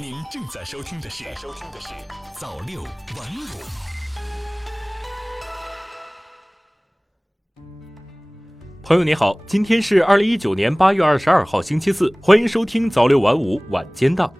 您正在收听的是《收听的是早六晚五》。朋友你好，今天是二零一九年八月二十二号星期四，欢迎收听早六晚五晚间档。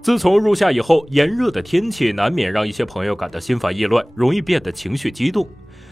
自从入夏以后，炎热的天气难免让一些朋友感到心烦意乱，容易变得情绪激动。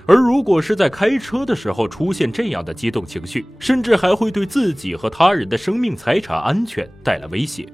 而如果是在开车的时候出现这样的激动情绪，甚至还会对自己和他人的生命财产安全带来威胁。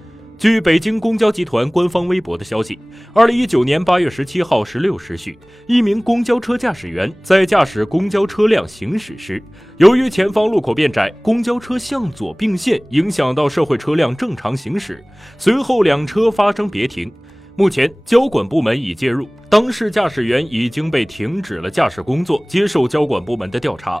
据北京公交集团官方微博的消息，二零一九年八月十七号十六时许，一名公交车驾驶员在驾驶公交车辆行驶时，由于前方路口变窄，公交车向左并线，影响到社会车辆正常行驶，随后两车发生别停。目前，交管部门已介入，当事驾驶员已经被停止了驾驶工作，接受交管部门的调查。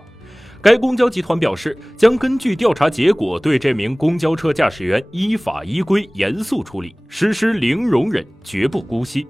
该公交集团表示，将根据调查结果，对这名公交车驾驶员依法依规严肃处理，实施零容忍，绝不姑息。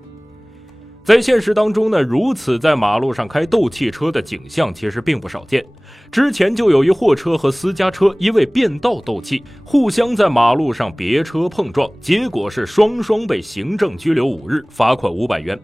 在现实当中呢，如此在马路上开斗气车的景象其实并不少见。之前就有一货车和私家车因为变道斗气，互相在马路上别车碰撞，结果是双双被行政拘留五日，罚款五百元。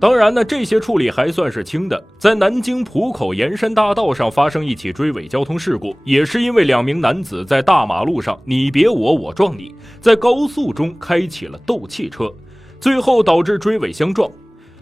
当然呢，这些处理还算是轻的。在南京浦口沿山大道上发生一起追尾交通事故，也是因为两名男子在大马路上你别我，我撞你，在高速中开启了斗气车，最后导致追尾相撞。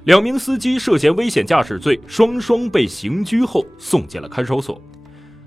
两名司机涉嫌危险驾驶罪，双双被刑拘后送进了看守所。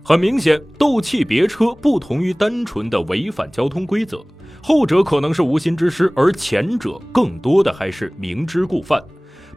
很明显，斗气别车不同于单纯的违反交通规则，后者可能是无心之失，而前者更多的还是明知故犯。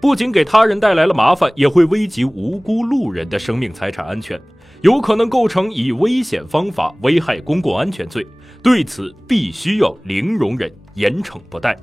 不仅给他人带来了麻烦，也会危及无辜路人的生命财产安全，有可能构成以危险方法危害公共安全罪。对此，必须要零容忍，严惩不贷。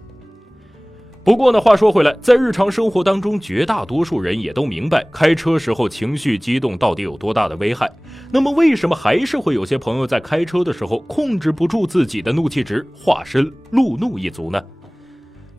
不过呢，话说回来，在日常生活当中，绝大多数人也都明白开车时候情绪激动到底有多大的危害。那么，为什么还是会有些朋友在开车的时候控制不住自己的怒气值，化身路怒一族呢？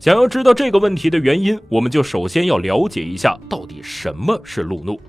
想要知道这个问题的原因，我们就首先要了解一下到底什么是路怒。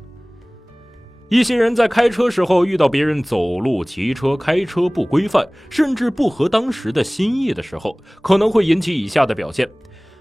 一些人在开车时候遇到别人走路、骑车、开车不规范，甚至不合当时的心意的时候，可能会引起以下的表现：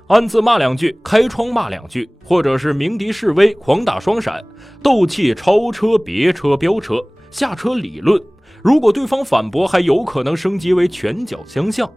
暗自骂两句，开窗骂两句，或者是鸣笛示威、狂打双闪、斗气、超车、别车、飙车、下车理论。如果对方反驳，还有可能升级为拳脚相向。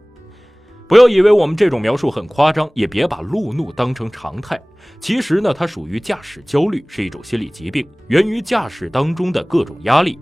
不要以为我们这种描述很夸张，也别把路怒当成常态。其实呢，它属于驾驶焦虑，是一种心理疾病，源于驾驶当中的各种压力。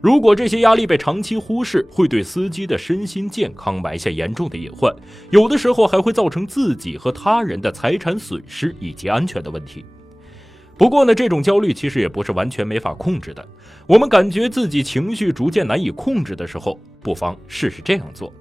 如果这些压力被长期忽视，会对司机的身心健康埋下严重的隐患，有的时候还会造成自己和他人的财产损失以及安全的问题。不过呢，这种焦虑其实也不是完全没法控制的。我们感觉自己情绪逐渐难以控制的时候，不妨试试这样做。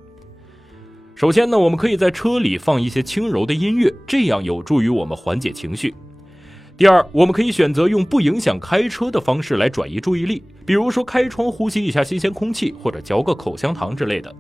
首先呢，我们可以在车里放一些轻柔的音乐，这样有助于我们缓解情绪。第二，我们可以选择用不影响开车的方式来转移注意力，比如说开窗呼吸一下新鲜空气，或者嚼个口香糖之类的。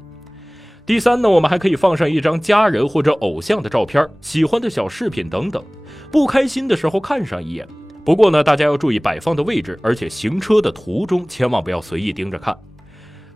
第三呢，我们还可以放上一张家人或者偶像的照片、喜欢的小饰品等等，不开心的时候看上一眼。不过呢，大家要注意摆放的位置，而且行车的途中千万不要随意盯着看。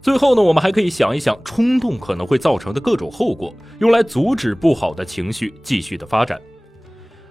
最后呢，我们还可以想一想冲动可能会造成的各种后果，用来阻止不好的情绪继续的发展。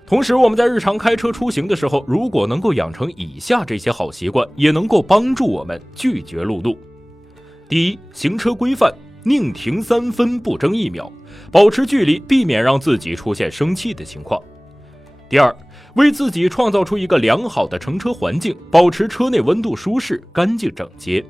同时，我们在日常开车出行的时候，如果能够养成以下这些好习惯，也能够帮助我们拒绝路怒。第一，行车规范，宁停三分不争一秒，保持距离，避免让自己出现生气的情况。第二，为自己创造出一个良好的乘车环境，保持车内温度舒适、干净整洁。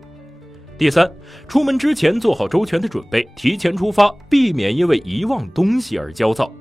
第三，出门之前做好周全的准备，提前出发，避免因为遗忘东西而焦躁。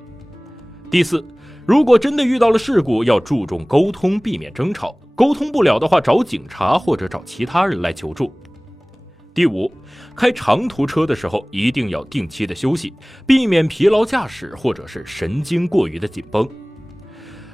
第四，如果真的遇到了事故，要注重沟通，避免争吵。沟通不了的话，找警察或者找其他人来求助。第五，开长途车的时候一定要定期的休息，避免疲劳驾驶或者是神经过于的紧绷。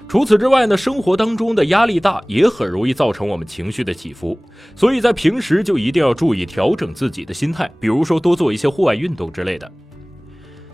除此之外呢生活当中的压力大也很容易造成我们情绪的起伏所以在平时就一定要注意调整自己的心态比如说多做一些户外运动之类的。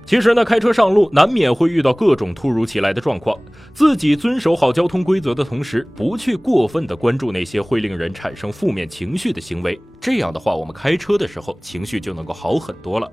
其实呢开车上路难免会遇到各种突如其来的状况自己遵守好交通规则的同时不去过分的关注那些会令人产生负面情绪的行为这样的话我们开车的时候情绪就能够好很多了。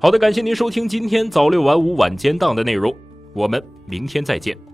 好的感谢您收听今天早六晚五晚间档的内容我们明天再见。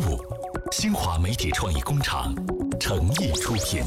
五新华媒体创意工厂诚意出品。